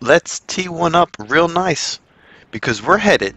let's tee one up real nice because we're headed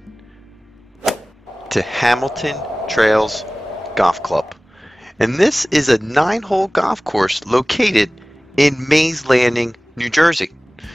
to Hamilton Trails Golf Club. And this is a nine hole golf course located in Mays Landing, New Jersey.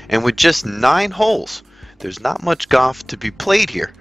And with just nine holes, there's not much golf to be played here,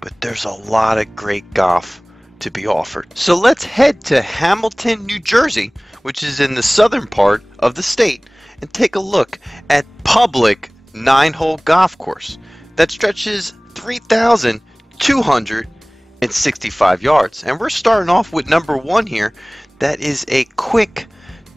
but there's a lot of great golf to be offered. So let's head to Hamilton, New Jersey, which is in the southern part of the state, and take a look at public nine hole golf course that stretches 3,265 yards. And we're starting off with number one here. That is a quick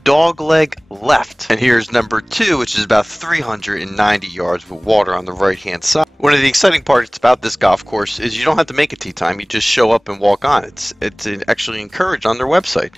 dog leg left. And here's number two, which is about 390 yards with water on the right hand side. One of the exciting parts about this golf course is you don't have to make a tee time. You just show up and walk on. It's, it's actually encouraged on their website.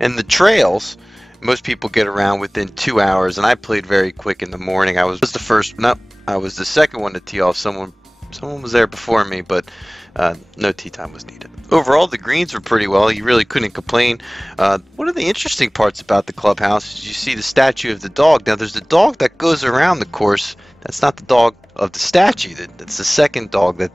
And the trails, most people get around within two hours, and I played very quick in the morning. I was the first, no, I was the second one to tee off. Someone, someone was there before me, but uh, no tee time was needed. Overall, the greens were pretty well. You really couldn't complain. Uh, one of the interesting parts about the clubhouse is you see the statue of the dog. Now, there's the dog that goes around the course. That's not the dog of the statue. That's the second dog that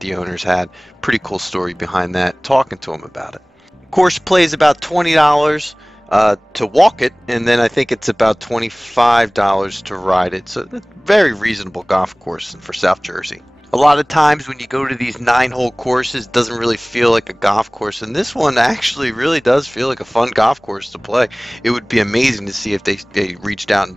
the owners had. Pretty cool story behind that. Talking to them about it. Course plays about twenty dollars uh, to walk it, and then I think it's about twenty-five dollars to ride it. So, very reasonable golf course for South Jersey. A lot of times when you go to these nine-hole courses, it doesn't really feel like a golf course, and this one actually really does feel like a fun golf course to play. It would be amazing to see if they, they reached out and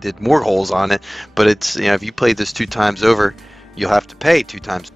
did more holes on it, but it's you know if you played this two times over, you'll have to pay two times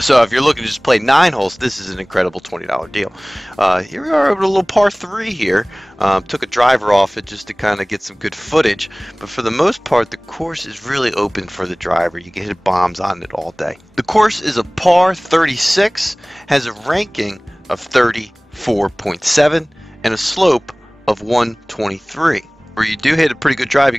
so if you're looking to just play nine holes, this is an incredible $20 deal. Uh, here we are over a little par three here. Um, took a driver off it just to kind of get some good footage. But for the most part, the course is really open for the driver. You can hit bombs on it all day. The course is a par 36, has a ranking of 34.7, and a slope of 123. Where you do hit a pretty good drive, you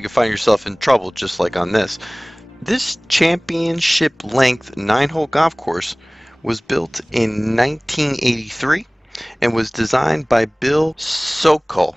can find yourself in trouble just like on this. This championship length nine hole golf course was built in 1983 and was designed by Bill Sokol.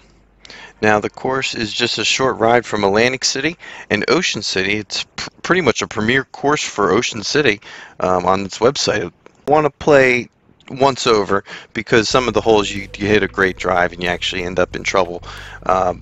Now, the course is just a short ride from Atlantic City and Ocean City. It's pr pretty much a premier course for Ocean City um, on its website. Want to play once over because some of the holes you, you hit a great drive and you actually end up in trouble. Um,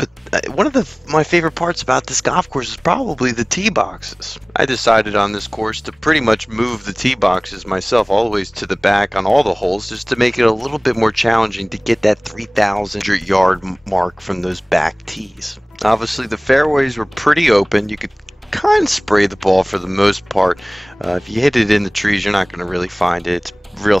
but uh, one of the my favorite parts about this golf course is probably the tee boxes. I decided on this course to pretty much move the tee boxes myself all the way to the back on all the holes just to make it a little bit more challenging to get that 3,000 yard mark from those back tees. Obviously, the fairways were pretty open. You could kind of spray the ball for the most part. Uh, if you hit it in the trees, you're not going to really find it. It's real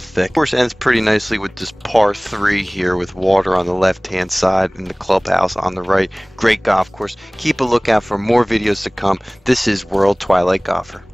thick. Of course, ends pretty nicely with this par three here with water on the left hand side and the clubhouse on the right. Great golf course. Keep a lookout for more videos to come. This is World Twilight Golfer.